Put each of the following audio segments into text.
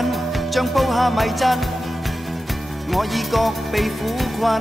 困，像布下迷阵，我已觉被苦困，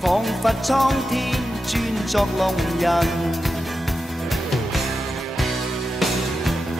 仿佛苍天专作弄人，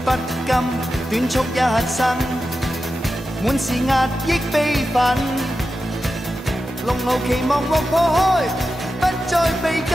不甘短促一生，满是压抑悲愤，笼牢期望获破开，不再被禁。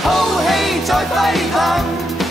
好气在沸腾，热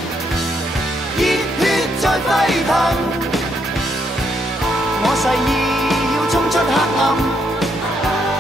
我誓意要冲出黑暗，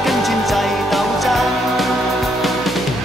跟专制斗争。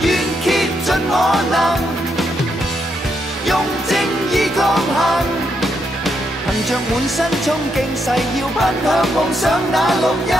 愿竭尽我能，用正义抗衡。凭着满身冲劲，誓要奔向梦想那绿荫。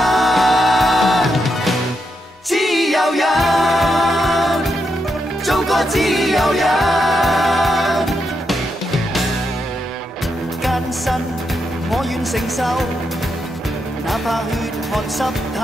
自由人。做个自由人，哪怕血汗湿透，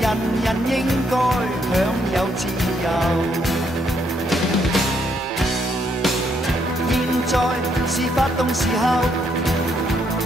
人人应该享有自由。现在是发动时候，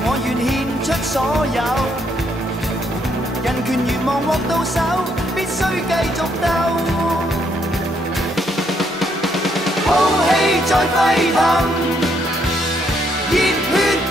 我愿献出所有，人权如望获到手，必须继续斗。好气在沸腾，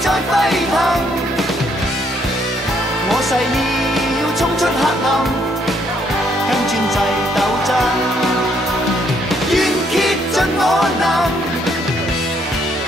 血在沸腾。我誓要冲出黑暗，跟专制斗争。愿竭尽我能，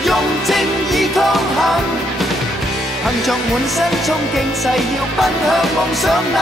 用正义抗衡。凭着满身冲劲，誓要奔向梦想那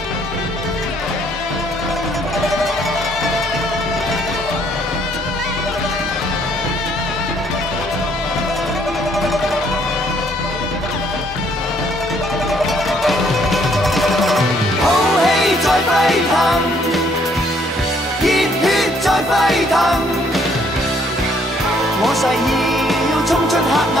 誓要冲出黑暗，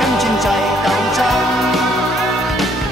跟专制斗争。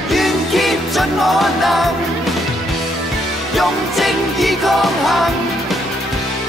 愿竭尽我能，用正义抗衡。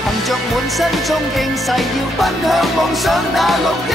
凭着满身冲劲，誓要奔向梦想那绿荫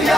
人，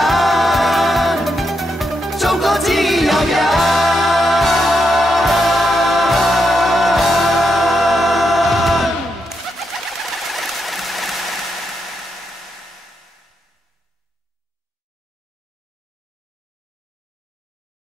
做个自由人。